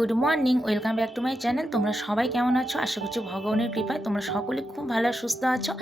Good morning, welcome back to my channel. তোমরা সবাই কেমন আছো? আশা করছি ভগবানের কৃপায় তোমরা সকলে খুব ভালো সুস্থ আছো।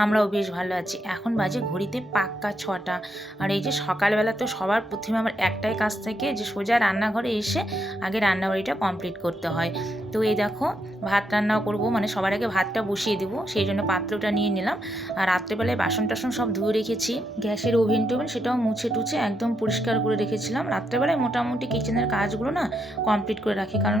আমরাও বেশ ভালো আছি। এখন বাজে ঘড়িতে পাক্কা ছটা। আর এই যে সকালবেলা তো সবার প্রথমে আমার একটাই কাজ থেকে, যে সোজা রান্নাঘরে এসে আগে রান্নাবাড়িটা কমপ্লিট করতে হয়। তো এই দেখো, ভাত রান্না করব। মানে সবার আগে ভাতটা বসিয়ে দেবো, সেই জন্য পাত্রটা নিয়ে নিলাম। আর রাত্রেবেলায় বাসন টাসন সব ধুয়ে রেখেছি। গ্যাসের ওভেন টোভেন সেটাও মুছে টুছে একদম পরিষ্কার করে রেখেছিলাম। রাত্রেবেলায় মোটামুটি কিচেনের কাজগুলো না কমপ্লিট করে রাখি, কারণ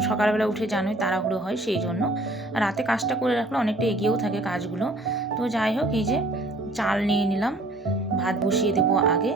সকালবেলা উঠে জানোই তাড়াহুড়ো হয় সেই জন্য। রাতে কাজটা করে রাখলে অনেকটা এগিয়েও থাকে কাজগুলো। তো যাই হোক, এই যে চাল নিয়ে নিলাম, ভাত বসিয়ে দেবো আগে।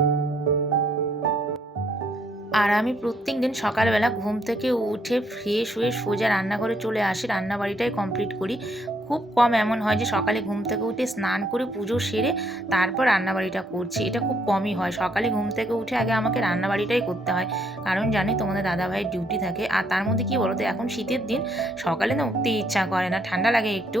আমি প্রত্যেক দিন সকালবেলা ঘুম থেকে উঠে ফ্রেশ হয়ে সোজা রান্নাঘরে চলে আসি। রান্নাবাড়িটাই কমপ্লিট করি। খুব কম এমন হয় যে সকালে ঘুম থেকে উঠে স্নান করে পুজো সেরে তারপর রান্নাবাড়িটা করছি। এটা খুব কমই হয়। সকালে ঘুম থেকে উঠে আগে আমাকে রান্নাবাড়িটাই করতে হয়। কারণ জানি তোমাদের দাদাভাইয়ের ডিউটি থাকে। আর তার মধ্যে কী বলো তো এখন শীতের দিন, সকালে না উঠতে ইচ্ছা করে না, ঠান্ডা লাগে একটু।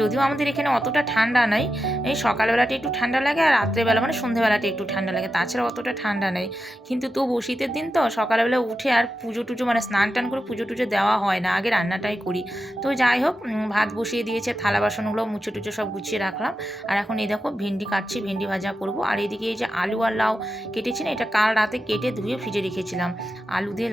যদিও আমাদের এখানে অতটা ঠান্ডা নাই, এই সকালবেলাটা একটু ঠান্ডা লাগে আর রাত্রেবেলা মানে সন্ধেবেলাটা একটু ঠান্ডা লাগে তাছাড়া অতটা ঠান্ডা নেই। কিন্তু তবু শীতের দিন তো সকালবেলা উঠে আর পুজো টুজো মানে স্নান টান করে পুজো টুজো দেওয়া হয় না, আগে রান্নাটাই করি। তো যাই হোক ভাত বসিয়ে দিয়েছে। থালা বাসনগুলো, মুছে টুচে সব গুছিয়ে রাখলাম। আর এখন এই দেখো ভেন্ডি কাটছি, ভেন্ডি ভাজা করব। আর এদিকে এই যে আলু আর লাউ কেটেছি না, এটা কাল রাতে কেটে ধুয়ে ফ্রিজে রেখেছিলাম। আলু দিয়ে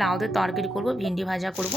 লাউ দিয়ে তরকারি করব, ভেন্ডি ভাজা করব।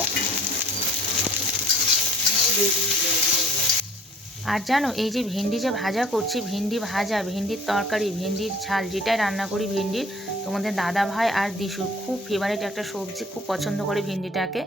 আর জানো, এই যে ভেন্ডি যে ভাজা করছি, ভেন্ডি ভাজা, ভেন্ডির তরকারি, ভেন্ডির ঝাল, যেটাই রান্না করি ভেন্ডির, তোমাদের দাদা ভাই আর দিশুর খুব ফেভারিট একটা সবজি, খুব পছন্দ করে ভেন্ডিটাকে।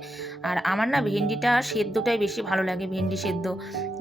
আর আমার না ভেন্ডিটা সেদ্ধটাই বেশি ভালো লাগে, ভেন্ডি সেদ্ধ।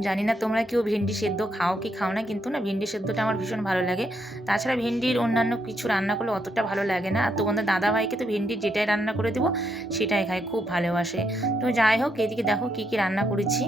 জানি না তোমরা কেউ ভেন্ডি সেদ্ধ খাও কি খাও না, কিন্তু না ভেন্ডি সেদ্ধটা আমার ভীষণ ভালো লাগে। তাছাড়া ভেন্ডির অন্যান্য কিছু রান্না করলে অতটা ভালো লাগে না। আর তোমাদের দাদা ভাইকে তো ভেন্ডির যেটাই রান্না করে দেবো, সেটাই খায়, খুব ভালোবাসে। তো যাই হোক, এদিকে দেখো কী কী রান্না করেছি।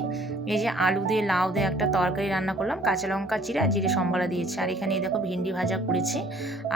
এই যে আলু দিয়ে, লাউ দিয়ে একটা তরকারি রান্না করলাম, কাঁচা লঙ্কা চিরা জিরে সম্বালা দিয়েছি। আর এখানে এই দেখো ভেন্ডি ভাজা করেছি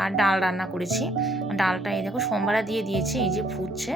আর ডাল রান্না করেছি। ডালটা এই দেখো সোমবারা দিয়ে দিয়েছি, এই যে ফুটছে।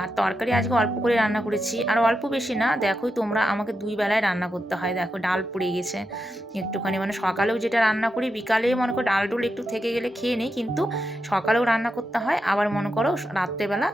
আর তরকারি আজকে অল্প করে রান্না করেছি। আর অল্প বেশি না দেখোই তোমরা আমাকে দুই বেলায় রান্না করতে হয়। দেখো ডাল পড়ে গেছে। একটুখানি মানে সকালেও যেটা রান্না করি বিকালে মনে করো ডাল ডুল একটু থেকে গেলে খেয়ে নিই, কিন্তু সকালেও রান্না করতে হয়। আবার মনে করো রাত্রেবেলা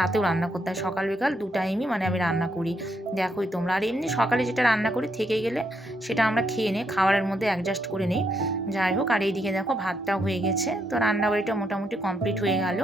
রাতেও রান্না করতে হয়। সকাল বিকাল দু টাইমই মানে আমি রান্না করি। দেখোই তোমরা। আর এমনি সকালে যেটা রান্না করি, থেকে গেলে সেটা আমরা খেয়ে নিই খাবারের মধ্যে অ্যাডজাস্ট করে নিই যাই হোক, আর এইদিকে দেখো ভাতটাও হয়ে গেছে। তো রান্নাবাড়িটা মোটামুটি কমপ্লিট হয়ে গেল।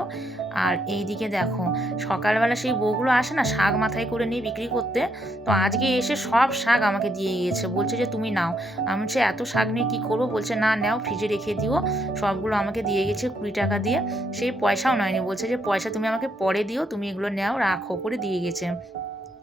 আর এইদিকে দেখো, সকালবেলা সেই বউগুলো আসে না, শাক মাথায় করে নিয়ে বিক্রি করতে। তো আজকে এসে সব শাক আমাকে দিয়ে গিয়েছে। বলছে যে, তুমি নাও। আমি বলছি, এত শাক নিয়ে কী করব? বলছে, না, নাও ফ্রিজে রেখে দিও। সবগুলো আমাকে দিয়ে গেছে কুড়ি টাকা দিয়ে। সেই পয়সাও নয়নি। বলছে যে, পয়সা তুমি আমাকে পরে দিও, তুমি এগুলো নাও, রাখো, করে দিয়ে গেছে।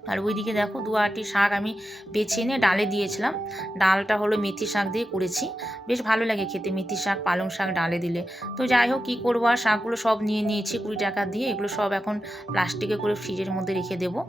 আর ওইদিকে দেখো দু আটটি শাক আমি বেছে এনে ডালে দিয়েছিলাম। ডালটা হলো মেথি শাক দিয়ে করেছি। বেশ ভালো লাগে খেতে মেথি শাক পালং শাক ডালে দিলে। তো যাই হোক কী করব আর? শাকগুলো সব নিয়ে নিয়েছি কুড়ি টাকা দিয়ে। এগুলো সব এখন প্লাস্টিকে করে ফ্রিজের মধ্যে রেখে দেবো।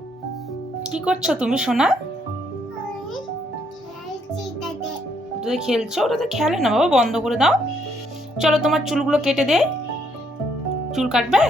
কি করছ তুমি সোনা? তুই খেলছো? ওটা তো খেলে না বাবা বন্ধ করে দাও। চলো তোমার চুলগুলো কেটে দে। চুল কাটবে?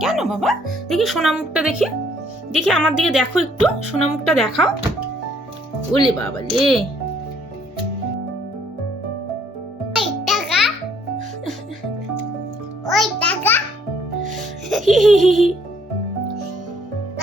কেন বাবা? দেখি সোনা মুখটা দেখি। দেখি আমার দিকে দেখো একটু সোনা মুখটা দেখাও। ওলে বাবা লে টাকা ওই টাকা হি হি হি হি।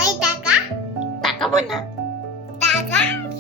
ওই টাকা তাকাবো না। টাকা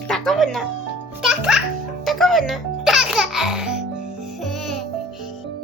তাকাবো না। টাকা তাকাবো না।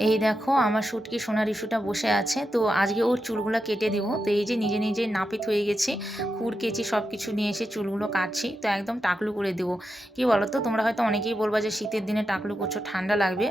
এই দেখো আমার শুটকি সোনার ইস্যুটা বসে আছে। তো আজকে ওর চুলগুলো কেটে দেবো। তো এই যে নিজে নিজে নাপিত হয়ে গেছে, খুর কেচি সব কিছু নিয়ে এসে চুলগুলো কাটছি। তো একদম টাকলু করে দেবো। কি বলো তো তোমরা হয়তো অনেকেই বলবা যে শীতের দিনে টাকলু করছ, ঠান্ডা লাগবে।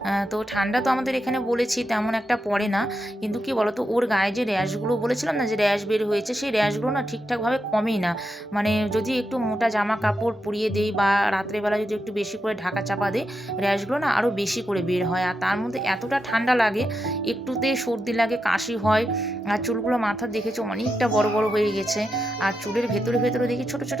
তো ঠান্ডা তো আমাদের এখানে বলেছি, তেমন একটা পড়ে না। কিন্তু কি বলো তো ওর গায়ে যে র্যাশগুলো বলেছিলাম না যে র্যাশ বের হয়েছে, সেই র্যাশগুলো না ঠিকঠাকভাবে কমেই না। মানে যদি একটু মোটা জামা কাপড় পরিয়ে দেই বা রাত্রেবেলা যদি একটু বেশি করে ঢাকা চাপা দেই, র্যাশগুলো না আরও বেশি করে বের হয়। আর তার মধ্যে এতটা ঠান্ডা লাগে, একটুতে সর্দি লাগে, কাশি হয়, আর চুলগুলো মাথার দেখেছ অনেকটা বড় বড় হয়ে গেছে, আর চুলের ভেতরে ভেতরে দেখি ছোট ছোট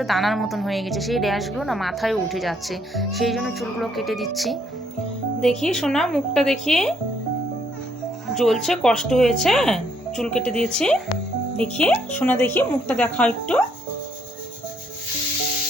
দানার মতন হয়ে গেছে, সেই র্যাশগুলো না মাথায় উঠে যাচ্ছে, সেই জন্য চুলগুলো কেটে দিচ্ছি। দেখি সোনা, মুখটা দেখি জ্বলছে, কষ্ট হয়েছে, চুল কেটে দিয়েছি। দেখি সোনা দেখি মুখটা দেখাও একটু।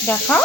দেখাও।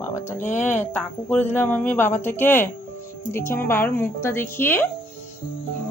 বাবা, তাহলে তাকু করে দিলাম আমি বাবা থেকে। দেখি আমার বাবার মুখটা দেখিয়ে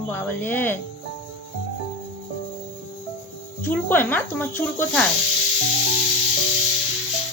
বাবালে। চুল কয় মা? তোমার চুল কোথায়?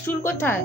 চুল কোথায়?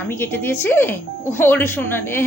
আমি কেটে দিয়েছি? ওরে শোনা রে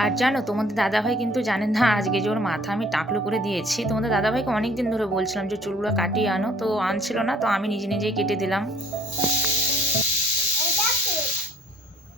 আর জানো তোমাদের দাদাভাই কিন্তু জানেন না আজকে যে ওর মাথা আমি টাকলো করে দিয়েছি। তোমাদের দাদাভাইকে অনেক দিন ধরে বলছিলাম যে চুলগুলো কাটিয়ে আনো তো আনছিল না তো আমি নিজে নিজেই কেটে দিলাম এটা কি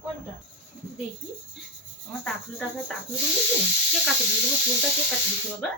কোনটা দেখি কে কাটে দিল তুমি চুলটা কে কাটে দিয়েছি বাবা?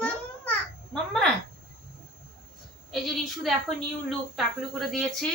মাম্মা। মাম্মা? এই যে রিশু দেখো নিউ লুক টাকলু করে দিয়েছি।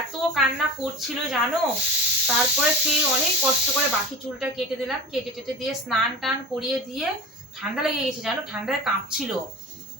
এত কান্না করছিল জানো? তারপরে সেই অনেক কষ্ট করে বাকি চুলটা কেটে দিলাম। কেটে টেটে দিয়ে স্নান টান করিয়ে দিয়ে ঠান্ডা লেগে গেছে জানো? ঠান্ডায় কাঁপছিল।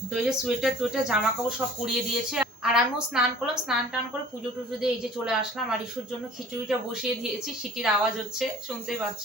তো এই যে সোয়েটার টোয়েটার জামা কাপড় সব পরিয়ে দিয়েছে। আর আমিও স্নান করলাম, স্নান টান করে পুজো টুজো দিয়ে এই যে চলে আসলাম। আর ইস্যুর জন্য খিচুড়িটা বসিয়ে দিয়েছি, সিটির আওয়াজ হচ্ছে, শুনতেই পাচ্ছ।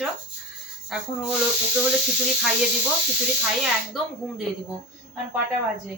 এখন হলো, ওকে হলে খিচুড়ি খাইয়ে দিব, খিচুড়ি খাইয়ে একদম ঘুম দিয়ে দিব। কারণ কটা বাজে?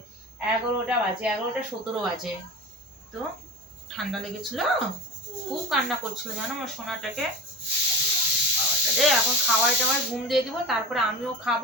এগারোটা বাজে, এগারোটা সতেরো বাজে। তো ঠান্ডা লেগেছিল, খুব কান্না করছিল, জানো আমার সোনাটাকে? এখন খাওয়াই টাওয়াই ঘুম দিয়ে দিব, তারপরে আমিও খাব।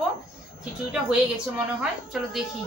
খিচুড়িটা হয়ে গেছে মনে হয়, চলো দেখি।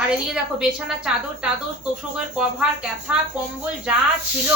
আর এদিকে দেখো বেছানা চাদর টাদর, তোষকের কভার, ক্যাথা, কম্বল, যা ছিল,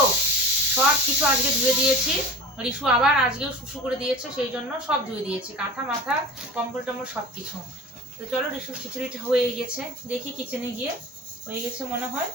সব কিছু আজকে ধুয়ে দিয়েছি। রিশু আবার আজকেও শুশু করে দিয়েছে, সেই জন্য সব ধুয়ে দিয়েছি, কাঁথা, মাথা, কম্বল, টম্বল, সব কিছু। তো চলো রিশু খিচুড়িটা হয়ে গেছে, দেখি কিচেনে গিয়ে। হয়ে গেছে মনে হয়।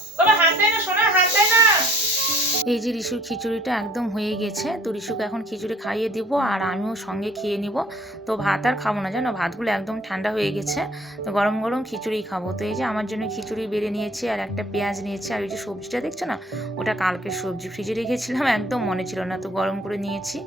এই যে রিশুর খিচুড়িটা একদম হয়ে গেছে, তো রিশুকে এখন খিচুড়ি খাইয়ে দিব আর আমিও সঙ্গে খেয়ে নিব। তো ভাত আর খাব না, জানো, ভাতগুলো একদম ঠান্ডা হয়ে গেছে, তো গরম গরম খিচুড়ি খাব। তো এই যে আমার জন্য খিচুড়ি বেড়ে নিয়েছি আর একটা পেঁয়াজ নিয়েছি, আর ওই যে সবজিটা দেখছ না, ওটা কালকের সবজি, ফ্রিজে রেখেছিলাম, একদম মনে ছিল না, তো গরম করে নিয়েছি।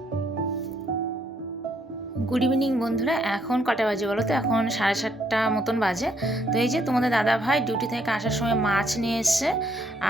গুড ইভিনিং বন্ধুরা। এখন কটা বাজে বলো তো? এখন সাড়ে সাতটা মতন বাজে। তো এই যে তোমাদের দাদা ভাই ডিউটি থেকে আসার সময় মাছ নিয়ে এসছে,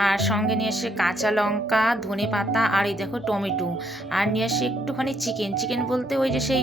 আর সঙ্গে নিয়ে এসে কাঁচা লঙ্কা, ধনে পাতা, আর এই দেখো টমেটো। আর নিয়ে এসে একটুখানি চিকেন চিকেন বলতে ওই যে সেই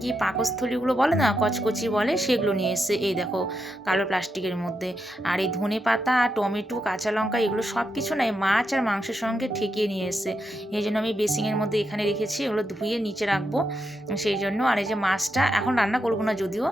কি পাকস্থলীগুলো বলে না, কচকচি বলে, সেগুলো নিয়ে এসছে। এই দেখো কালো প্লাস্টিকের মধ্যে। আর এই ধনে পাতা আর টমেটো, কাঁচা লঙ্কা, এগুলো সব কিছু না এই মাছ আর মাংসের সঙ্গে ঠেকিয়ে নিয়ে এসছে। এই জন্য আমি বেসিংয়ের মধ্যে এখানে রেখেছি, এগুলো ধুয়ে নিচে রাখব। সেই জন্য আর এই যে মাছটা, এখন রান্না করব না যদিও।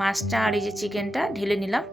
মাছটা আর এই যে চিকেনটা ঢেলে নিলাম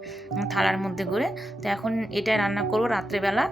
থালার মধ্যে করে। তো এখন এটা রান্না করব রাত্রেবেলা।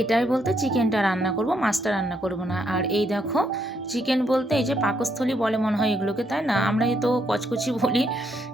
এটাই বলতে চিকেনটা রান্না করব, মাছটা রান্না করব না। আর এই দেখো, চিকেন বলতে এই যে পাকস্থলী বলে মনে হয় এগুলোকে, তাই না? আমরা তো কচকচি বলি।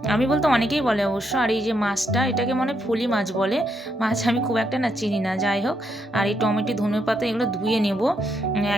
আমি বলতে অনেকেই বলে অবশ্য, আর এই যে মাছটা, এটাকে মনে ফলি মাছ বলে। মাছ আমি খুব একটা না চিনি না, যাই হোক। আর এই টমেটো, ধনে পাতা এগুলো ধুয়ে নেব।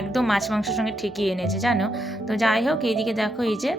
একদম মাছ মাংসের সঙ্গে ঠেকিয়ে এনেছে, জানো? তো যাই হোক, এইদিকে দেখো এই যে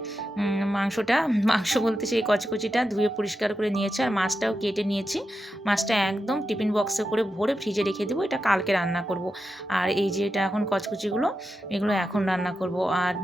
মাংসটা, মাংস বলতে সেই কচকচিটা ধুয়ে পরিষ্কার করে নিয়েছে। আর মাছটাও কেটে নিয়েছি। মাছটা একদম টিফিন বক্সে করে ভরে ফ্রিজে রেখে দেবো। এটা কালকে রান্না করব। আর এই যে এটা এখন কচকুচিগুলো এগুলো এখন রান্না করব। আর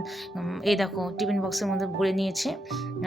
এই দেখো টিফিন বক্সের মধ্যে ভরে নিয়েছে।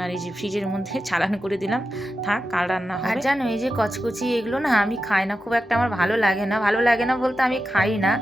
আর এই যে ফ্রিজের মধ্যে চালান করে দিলাম। থাক কাল রান্না হয় আর জানো এই যে কচকুচি এগুলো না আমি খাই না খুব একটা আমার ভালো লাগে না। ভালো লাগে না বলতে আমি খাই না।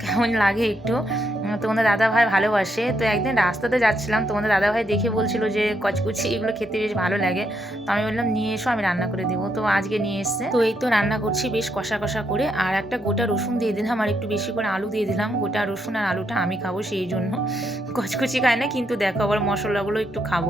কেমন লাগে একটু। তোমাদের দাদা ভাই ভালোবাসে। তো একদিন রাস্তাতে যাচ্ছিলাম, তোমাদের দাদা ভাই দেখে বলছিল যে কচকুচি এগুলো খেতে বেশ ভালো লাগে। তো আমি বললাম, নিয়ে এসো, আমি রান্না করে দেবো। তো আজকে নিয়ে এসছে। তো এই তো রান্না করছি বেশ কষা কষা করে। আর একটা গোটা রসুন দিয়ে দিলাম, আর একটু বেশি করে আলু দিয়ে দিলাম। গোটা রসুন আর আলুটা আমি খাব সেই জন্য। কচকুচি খায় না, কিন্তু দেখো আবার মশলাগুলো একটু খাব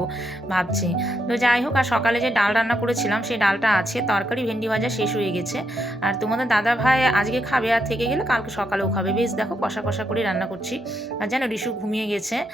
ভাবছি। তো যাই হোক, আর সকালে যে ডাল রান্না করেছিলাম, সেই ডালটা আছে। তরকারি, ভেন্ডি ভাজা শেষ হয়ে গেছে। আর তোমাদের দাদা ভাই আজকে খাবে আর থেকে গেলে কালকে সকালেও খাবে। বেশ দেখো কষা কষা করে রান্না করছি। আর জানো রিশু ঘুমিয়ে গেছে।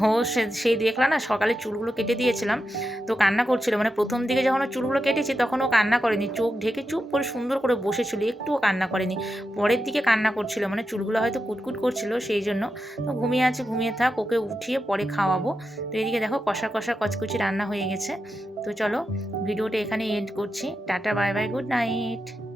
ও সে- সেই দেখলা না সকালে চুলগুলো কেটে দিয়েছিলাম। তো কান্না করছিল। মানে প্রথম দিকে যখন চুলগুলো কেটেছি তখন ও কান্না করেনি। চোখ ঢেকে চুপ করে সুন্দর করে বসেছিল। একটুও কান্না করেনি। পরের দিকে কান্না করছিল। মানে চুলগুলো হয়তো কুটকুট করছিল সেই জন্য। তো ঘুমিয়ে আছে, ঘুমিয়ে থাক, ওকে উঠিয়ে পরে খাওয়াবো। তো এদিকে দেখো কষা কষা কচকুচি রান্না হয়ে গেছে। তো চলো ভিডিওটা এখানে এন্ড করছি। Tata, bye bye, good night.